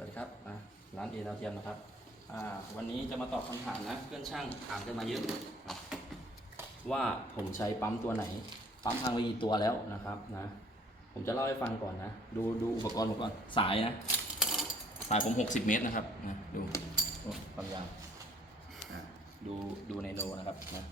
สวัสดีครับร้านเอดาวเทียมนะครับวันนี้จะมาตอบคำถามนะเพื่อนช่างถามกันมาเยอะว่าผมใช้ปั๊มตัวไหน ปั๊มพังไปกี่ตัวแล้วนะครับนะ ผมจะเล่าให้ฟังก่อนนะ ดูดูอุปกรณ์ผมก่อนสายนะ สายผม 60 เมตรนะครับนะดูความยาวดูดูในโนนะครับนะ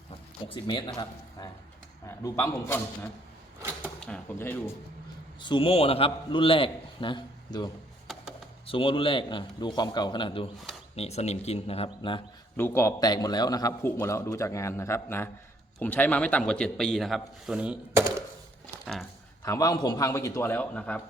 60 เมตรนะครับอะดูปั๊มผมก่อนนะผมจะให้ดูซูโม่นะครับ รุ่นแรกนะ ดู ซูโม่รุ่นแรกอะดูความเก่าขนาดดูนี่สนิมกินนะครับนะดูกรอบแตกหมดแล้วนะครับผุหมดแล้วดูจากงานนะครับนะผมใช้มาไม่ต่ำกว่า 7 ปีนะครับ ตัวนี้อะถามว่าของผมพังไปกี่ตัวแล้วนะครับ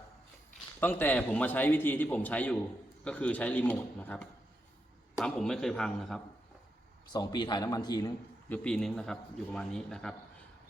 ตั้งแต่ผมมาใช้วิธีที่ผมใช้อยู่ก็คือใช้รีโมทนะครับปั๊มผมไม่เคยพังนะครับสองปีถ่ายน้ำมันทีนึงหรือปีนึงนะครับ อยู่ประมาณนี้นะครับ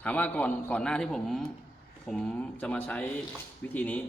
ถามว่าก่อนก่อนหน้าที่ผมผมจะมาใช้วิธีนี้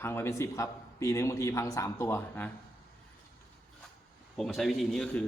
พังไปเป็นสิบครับ ปีนึงบางทีพังสามตัวนะ ผมมาใช้วิธีนี้ก็คือ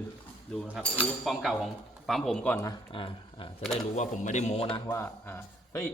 ดูนะครับรู้ความเก่าของปั๊มผมก่อนนะอ่าอ่าจะได้รู้ว่าผมไม่ได้โม้นะว่าอ่าเฮ้ย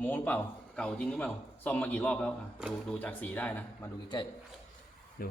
โม้หรือเปล่า เก่าจริงหรือเปล่าซ่อมมากี่รอบแล้วอะดูดูจากสีได้นะมาดูใกล้ๆดู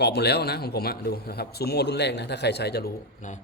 กรอบหมดแล้วนะของผมอะดูนะครับซูโม่รุ่นแรกนะถ้าใครใช้จะรู้นะ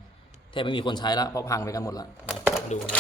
แทบไม่มีคนใช้แล้วเพราะพังไปกันหมดละนะดูนะ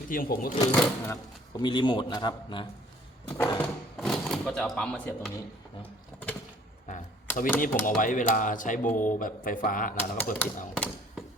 วิธีของผมก็คือนะครับผมมีรีโมทนะครับนะก็จะเอาปั๊มมาเสียบตรงนี้นะ อ่าสวิตช์นี้ผมเอาไว้เวลาใช้โบแบบไฟฟ้านะแล้วก็เปิดปิดเอา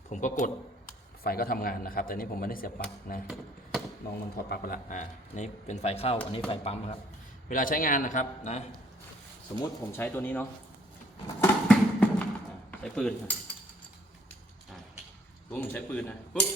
ผมก็กดไฟก็ทำงานนะครับ แต่นี่ผมไม่ได้เสียบปลั๊กนะน้องมันถอดปลั๊กไปละอ่านี่เป็นไฟเข้าอันนี้ไฟปั๊มครับ เวลาใช้งานนะครับนะ สมมุติผมใช้ตัวนี้เนาะใช้ปืนอ่าปุ๊บผมใช้ปืนนะปุ๊บ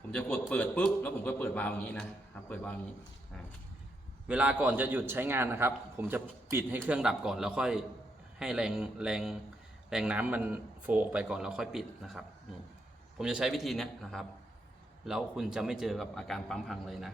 ผมจะกดเปิดปุ๊บแล้วผมก็เปิดวาล์วอย่างนี้นะครับเปิดวาล์วอย่างนี้อ่า เวลาก่อนจะหยุดใช้งานนะครับ ผมจะปิดให้เครื่องดับก่อนแล้วค่อยให้แรงแรงแรงน้ำมันโฟออกไปก่อนแล้วค่อยปิดนะครับ ผมจะใช้วิธีนี้นะครับ แล้วคุณจะไม่เจอกับอาการปั๊มพังเลยนะ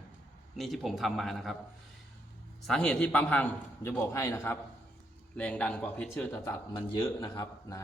นี่ที่ผมทำมานะครับ สาเหตุที่ปั๊มพังจะบอกให้นะครับ แรงดันกว่าเพชเชอร์ตัดมันเยอะนะครับนะ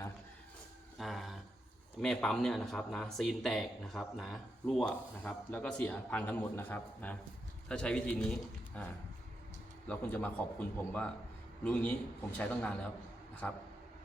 แม่ปั๊มเนี่ยนะครับนะซีนแตกนะครับนะรั่วนะครับ แล้วก็เสียพังกันหมดนะครับนะถ้าใช้วิธีนี้อ่า แล้วคุณจะมาขอบคุณผมว่า รู้อย่างนี้ผมใช้ตั้งนานแล้วนะครับ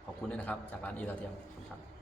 ขอบคุณด้วยนะครับ จากร้านเอราเทียมครับ